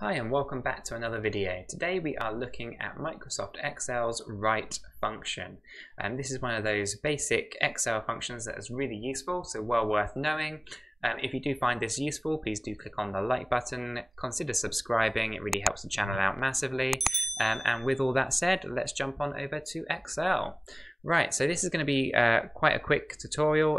Hi and welcome back to another video. Today we are looking at Microsoft Excel's right function. And this is one of those basic Excel functions that is really useful, so well worth knowing. Um, if you do find this useful, please do click on the like button, consider subscribing, it really helps the channel out massively. Um, and with all that said, let's jump on over to Excel. Right, so this is going to be uh, quite a quick tutorial.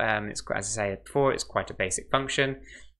Um, it's as I said before, it's quite a basic function.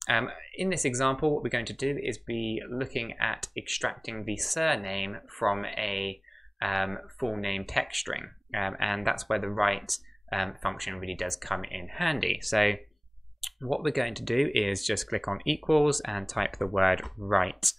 Um, in this example, what we're going to do is be looking at extracting the surname from a um, full name text string. Um, and that's where the right um, function really does come in handy. So what we're going to do is just click on equals and type the word right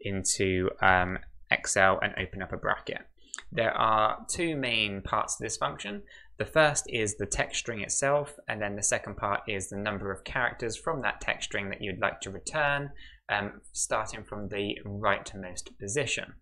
into um, Excel and open up a bracket. There are two main parts to this function. The first is the text string itself, and then the second part is the number of characters from that text string that you'd like to return, um, starting from the rightmost position.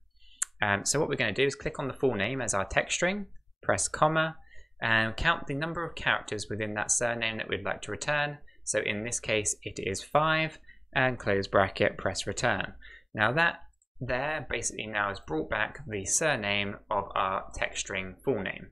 Um, so what we're going to do is click on the full name as our text string, press comma, and count the number of characters within that surname that we'd like to return. So in this case, it is 5, and close bracket, press return. Now that there basically now has brought back the surname of our text string full name.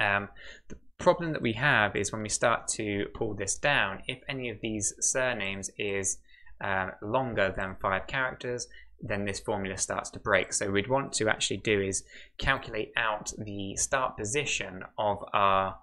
Um, the problem that we have is when we start to pull this down, if any of these surnames is um, longer than five characters, then this formula starts to break. So we'd want to actually do is calculate out the start position of our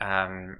um,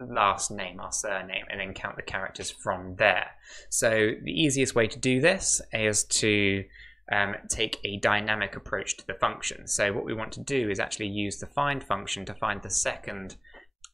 last name, our surname, and then count the characters from there. So the easiest way to do this is to um, take a dynamic approach to the function. So what we want to do is actually use the find function to find the second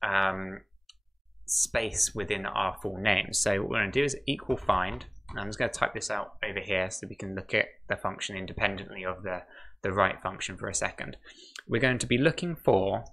um, space within our full name. So what we're going to do is equal find. I'm just going to type this out over here so we can look at the function independently of the, the right function for a second. We're going to be looking for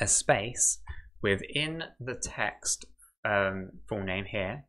a space within the text um, full name here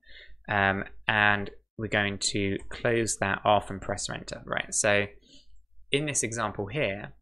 um, and we're going to close that off and press enter, right? So in this example here,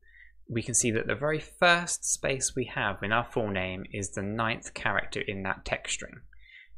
we can see that the very first space we have in our full name is the ninth character in that text string.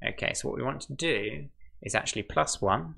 Okay, so what we want to do is actually plus one.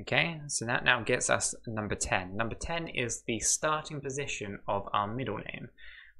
Okay, so that now gets us number 10. Number 10 is the starting position of our middle name.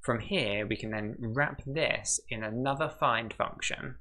From here, we can then wrap this in another find function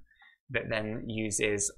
that then uses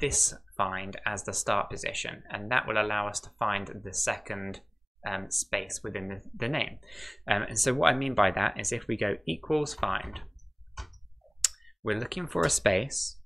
this find as the start position and that will allow us to find the second um, space within the, the name. Um, and so what I mean by that is if we go equals find, we're looking for a space,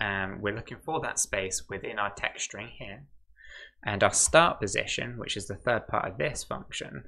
um, we're looking for that space within our text string here, and our start position, which is the third part of this function,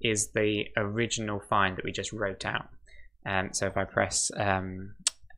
is the original find that we just wrote out. Um, so if I press um,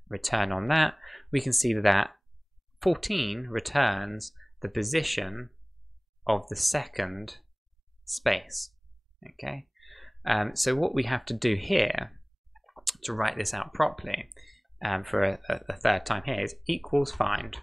return on that, we can see that 14 returns the position of the second space. Okay, um, so what we have to do here to write this out properly um, for a, a, third time here is equals find.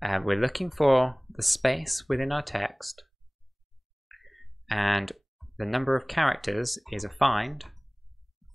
Uh, we're looking for the space within our text and the number of characters is a find.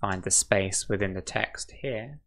Find the space within the text here.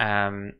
Um,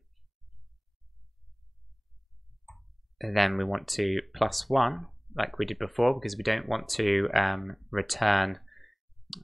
then we want to plus one like we did before because we don't want to um, return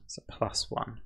it's a plus one.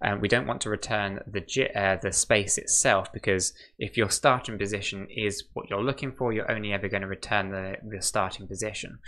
Um, we don't want to return the uh, the space itself because if your starting position is what you're looking for you're only ever going to return the, the starting position.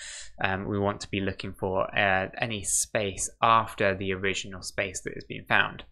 Um, we want to be looking for uh, any space after the original space that has been found.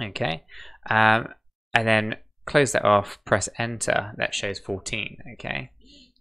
Okay um, and then close that off press enter that shows 14 okay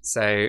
so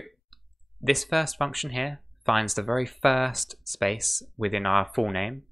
this first function here finds the very first space within our full name.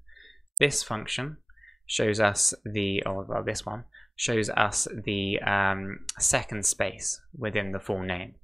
This function shows us the, or well, this one, shows us the um, second space within the full name.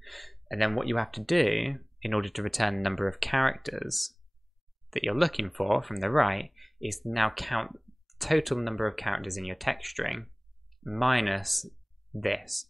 And then what you have to do in order to return the number of characters that you're looking for from the right is now count total number of characters in your text string minus this.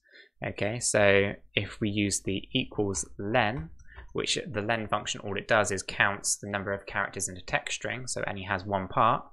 Okay, so if we use the equals len, which the len function, all it does is counts the number of characters in a text string, so any has one part.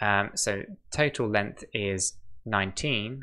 Um, so total length is 19,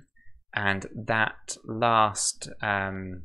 and that last um,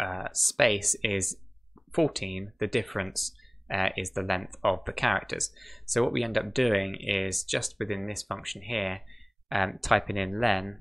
uh, space is 14, the difference uh, is the length of the characters. So what we end up doing is just within this function here, um, typing in len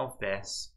of this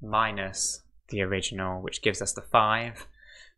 minus the original, which gives us the 5,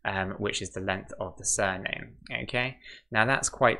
um, which is the length of the surname. Okay, now that's quite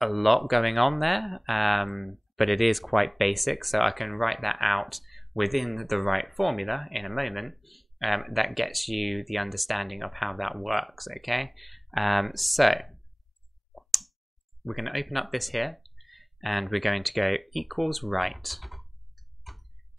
a lot going on there, um, but it is quite basic, so I can write that out within the right formula in a moment. Um, that gets you the understanding of how that works. Okay, um, so we're going to open up this here, and we're going to go equals right.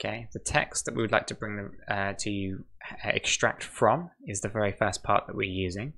Okay, the text that we would like to bring the, uh, to uh, extract from is the very first part that we're using.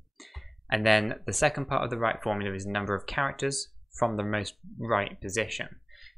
And then the second part of the right formula is the number of characters from the most right position.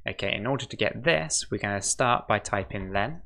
Okay, in order to get this, we're going to start by typing len.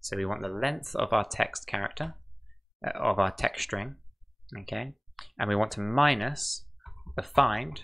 So we want the length of our text character, uh, of our text string. Okay, and we want to minus the find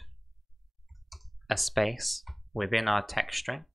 a space within our text string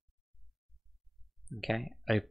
okay a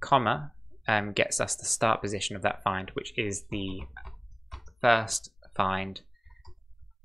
comma um, gets us the start position of that find which is the first find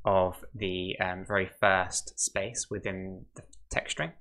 of the um, very first space within the text string.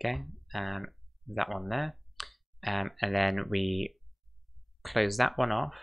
Okay um, that one there. Um, and then we close that one off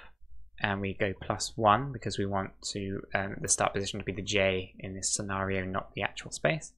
and we go plus one because we want to um, the start position to be the J in this scenario not the actual space.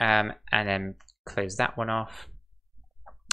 Um, and then close that one off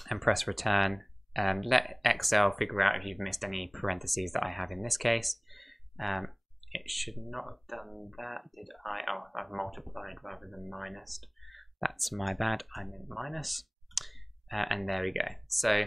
and press return. Um, let Excel figure out if you've missed any parentheses that I have in this case. Um, it should not have done that, did I? Oh, I've multiplied rather than minus. That's my bad, I meant minus. Uh, and there we go. So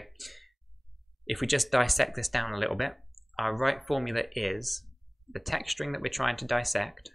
if we just dissect this down a little bit, our right formula is the text string that we're trying to dissect,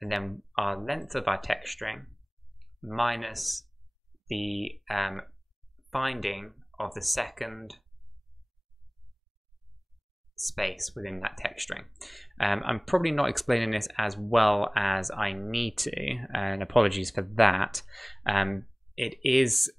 and then our length of our text string minus the um, finding of the second space within that text string. Um, I'm probably not explaining this as well as I need to, and apologies for that. Um, it is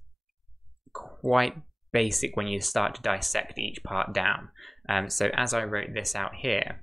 quite basic when you start to dissect each part down. Um, so as I wrote this out here,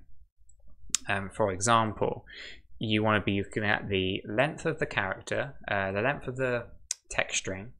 um, for example, you want to be looking at the length of the character, uh, the length of the text string,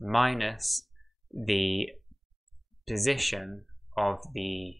minus the position of the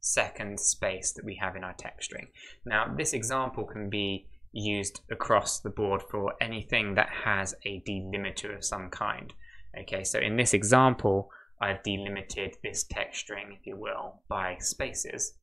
second space that we have in our text string. Now, this example can be used across the board for anything that has a delimiter of some kind. Okay, so in this example, I've delimited this text string, if you will, by spaces,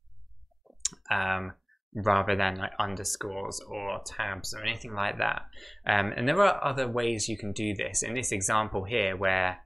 um, rather than like underscores or tabs or anything like that. Um, and there are other ways you can do this. In this example here, where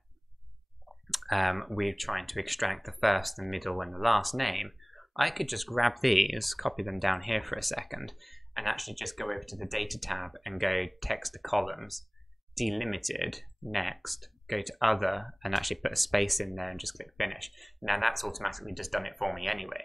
um, we're trying to extract the first, the middle, and the last name, I could just grab these, copy them down here for a second, and actually just go over to the data tab and go text to columns, delimited, next, go to other, and actually put a space in there and just click finish. Now that's automatically just done it for me anyway.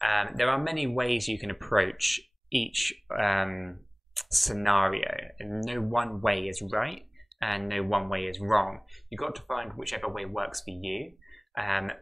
Um, there are many ways you can approach each um, scenario, and no one way is right and no one way is wrong. You've got to find whichever way works for you. Um,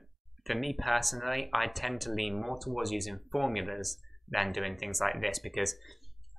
for me personally, I tend to lean more towards using formulas than doing things like this because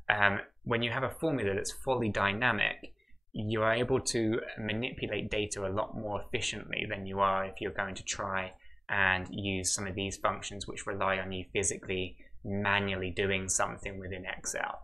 um, when you have a formula that's fully dynamic, you are able to manipulate data a lot more efficiently than you are if you're going to try and use some of these functions which rely on you physically manually doing something within Excel.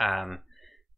Um,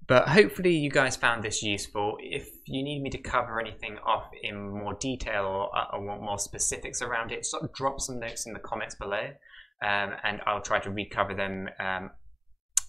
but hopefully you guys found this useful. If you need me to cover anything off in more detail or, uh, or want more specifics around it, sort of drop some notes in the comments below um, and I'll try to recover them um,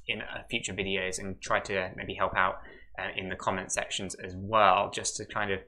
in uh, future videos and try to maybe help out uh, in the comment sections as well, just to kind of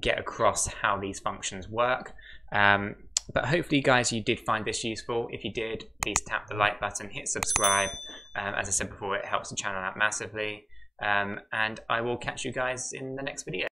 get across how these functions work. Um, but hopefully guys you did find this useful. If you did, please tap the like button, hit subscribe. Um, as I said before, it helps the channel out massively. Um, and I will catch you guys in the next video.